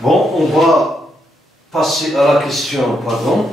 Bon, on va passer à la question, pardon.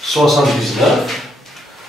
79.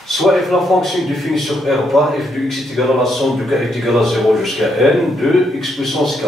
Soit f la fonction définie sur R par f de x est égal à la somme de k est égal à 0 jusqu'à n de x puissance k,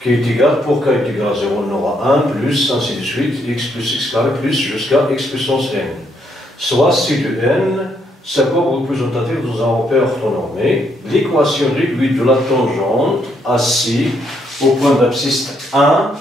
qui est égal, pour k est égal à 0, on aura 1 plus, ainsi de suite, x plus x carré plus jusqu'à x puissance n. Soit si de n, c'est comme représentatif dans un orthonormé, l'équation réduite de la tangente assis au point d'abscisse 1,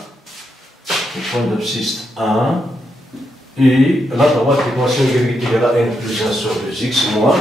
au point d'abscisse 1, et là, droite, l'équation y est égale à n plus 1 sur 2x moins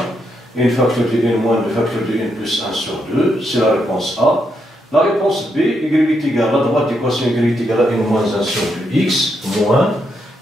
n facteur de n moins le facteur de n plus 1 sur 2, c'est la réponse A. La réponse B, est égale à droite, l'équation y est égale à n moins 1 sur 2x moins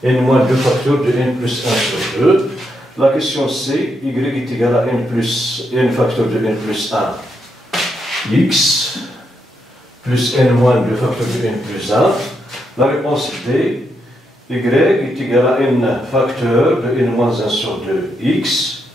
n moins 2 facteur de n plus 1 sur 2. La question C, y est égal à n plus n facteur de n plus 1 x plus n moins 2 facteur de n plus 1. La réponse D, y est égal à n facteur de n moins 1 sur 2 x,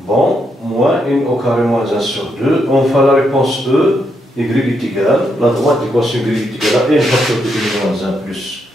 bon, moins n au carré moins 1 sur 2. On fait la réponse E, y est égal, la droite équation y est égal à n facteur de n moins 1 plus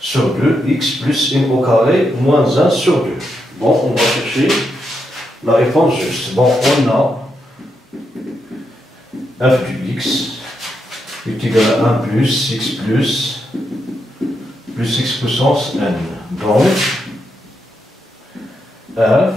sur 2, x plus n au carré moins 1 sur 2. Bon, on va chercher la réponse juste. Bon, on a f du x est égal à 1 plus x plus plus x puissance n. Donc, f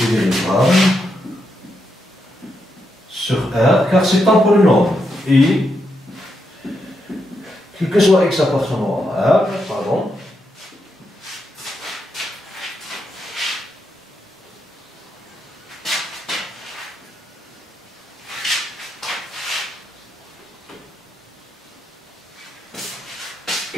est sur R, car c'est un polynôme. Et, quel que soit x appartenant à R, pardon,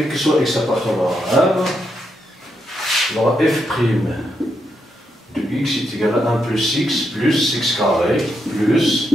quel que soit x appartenant à R, on aura f' de x est égal à 1 plus x plus x carré plus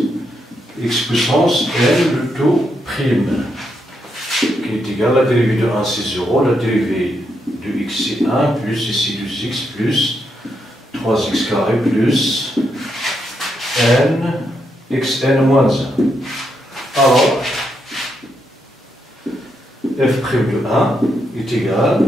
x puissance n le taux prime qui est égal à la dérivée de 1 c'est 0, la dérivée de x c'est 1 plus ici 2x plus 3x carré plus n xn moins 1. Alors, f' de 1 est égal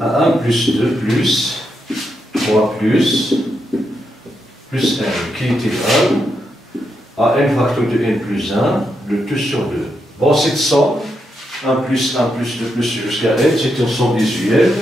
à 1 plus 2 plus 3 plus plus n qui est égal à n facteur de n plus 1, le 2 sur 2. Bon, cette somme, 1 plus 1 plus 2 plus jusqu'à n, c'est une somme visuelle.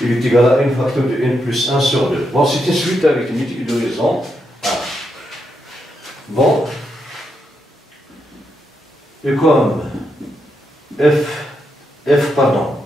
Il est égal à n facteur de n plus 1 sur 2. Bon, c'est une suite arithmétique de raison 1. Bon. Et comme f f, pardon,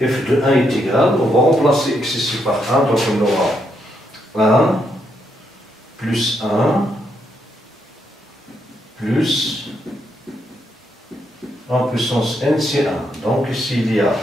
f de 1 est égal, on va remplacer x ici par 1, donc on aura 1 plus 1 plus 1 puissance n, c'est 1. Donc ici il y a,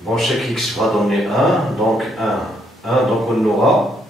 bon, chaque x va donner 1, donc 1, 1, donc on aura,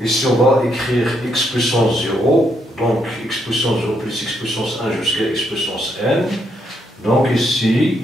ici on va écrire x puissance 0, donc x puissance 0 plus x puissance 1 jusqu'à x puissance n, donc ici,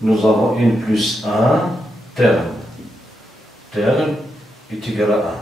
nous avons n plus 1 terme. Terme est égal à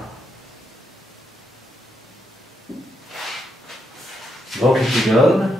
1. Donc est égal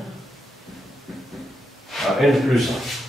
à n plus 1.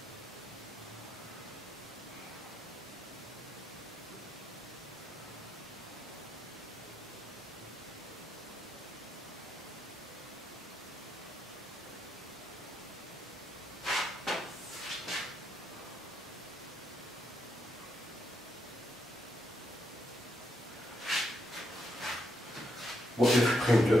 Bon, f' de 1,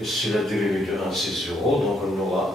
ici la dérivée de 1 c'est 0, donc on aura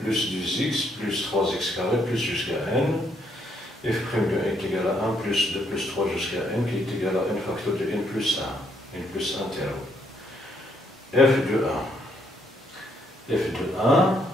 1 plus 2x plus 3x carré plus jusqu'à n. f' de 1 est égal à 1 plus 2 plus 3 jusqu'à n qui est égal à n facteur de n plus 1, n plus 1 terme. f de 1. f de 1,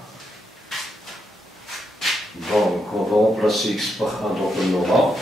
donc on va remplacer x par 1, donc on aura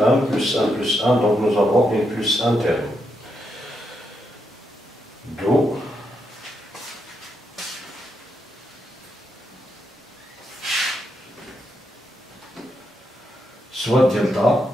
1 plus 1 plus 1, donc nous avons n plus 1 terme. Soit delta,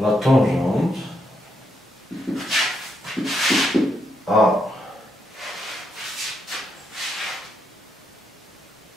la tangente à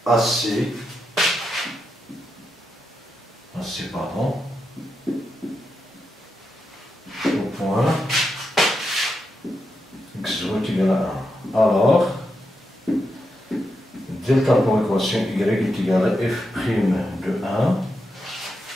AC, AC pardon, au point x0 est égal à 1. Alors, delta pour l'équation y est égal à f' de 1,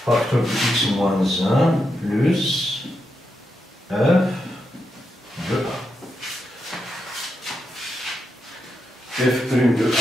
facteur de x moins 1 plus f de 1. f' de 1,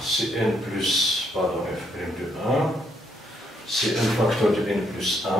c'est n plus, pardon, f' de 1, c'est un facteur de n plus 1.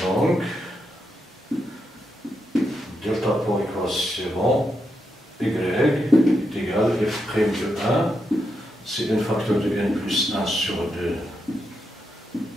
Donc, delta pour l'équation y est f' de 1, c'est un facteur de n plus 1 sur 2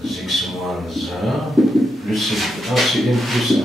x moins 1, plus 1, c'est n plus 1.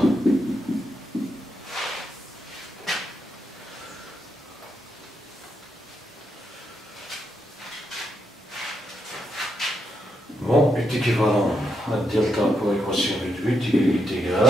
Bon, est équivalent à delta pour l'équation réduite, y est égal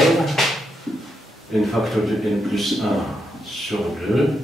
à n facteur de n plus 1 sur 2,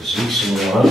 x moins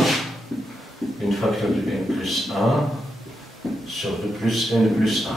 n facteur de n plus 1 sur 2 plus n plus 1.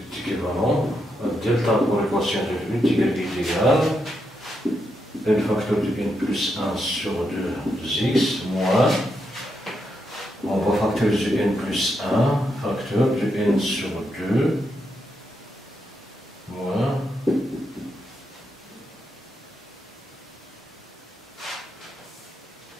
est équivalent à delta pour l'équation réduite, y est égal à n facteur de n plus 1 sur 2 x moins on va factoriser n plus 1, facteur de n sur 2, moins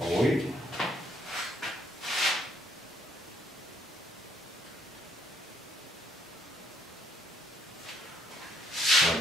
oui.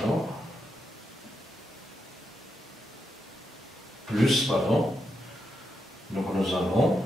Pardon. Plus, pardon. Donc nous avons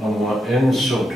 en moins sur 2.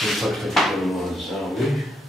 Le facteur de moins 1, oui. Oui.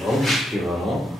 Donc, équivalent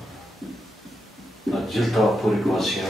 à delta pour l'équation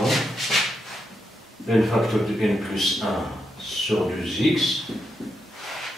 n facteur de n plus 1 sur 2x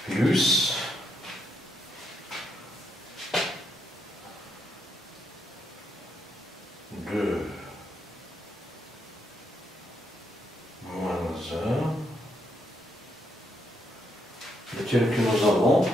plus moins 1 le tel que nous avons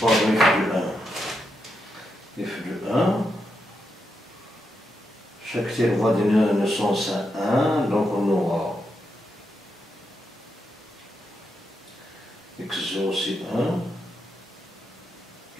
par f de 1 f de 1 chaque tel va donner un sens à 1 donc on aura x0 c'est 1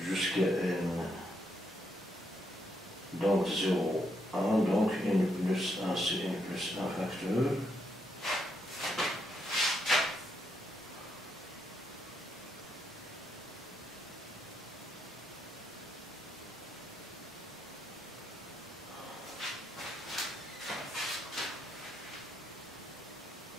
jusqu'à n donc 0 1 donc n plus 1 c'est n plus 1 facteur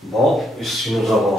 Bon, ici nous avons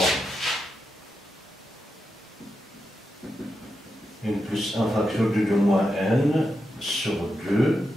n plus 1 facteur de 2 moins n sur 2.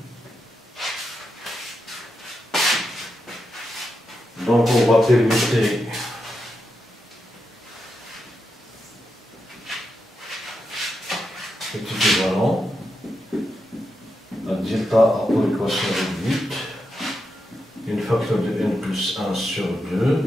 Donc on va permuter est équivalent à delta à pour l'équation réduite, une facteur de n plus 1 sur 2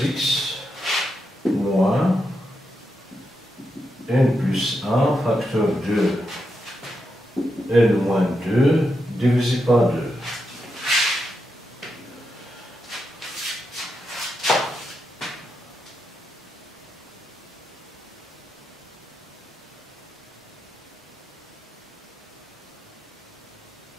x moins n plus 1 facteur de n moins 2 divisé par 2.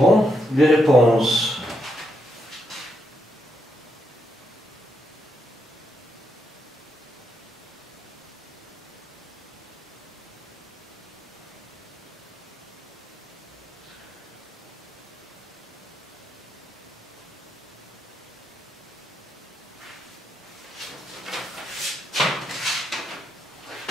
Bon, les réponses.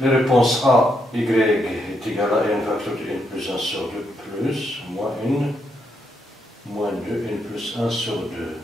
Les réponses A, Y est égal à n facteur de n plus 1 sur 2 plus moins n moins 2 n plus 1 sur 2.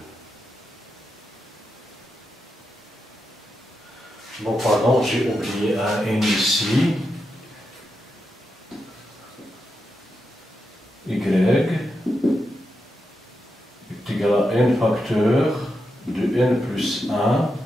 Bon, pardon, j'ai oublié un n ici. Y est égal à n facteur de n plus 1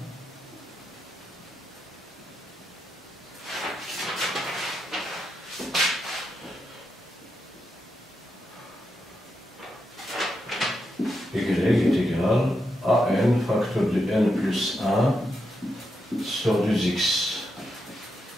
y est égal à n facteur de n plus 1 sur 2x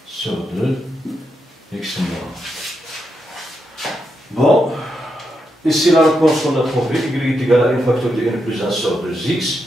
sur 2 x moins. Bon, ici la réponse qu'on a trouvée, y est égal à n facteur de n plus 1 sur 2x,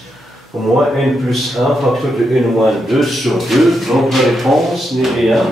moins n plus 1 facteur de n moins 2 sur 2, donc la réponse n'est rien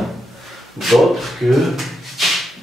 d'autre que,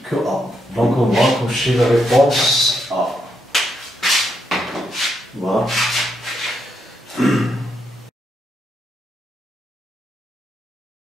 que A. Donc on va cocher la réponse A. Voilà.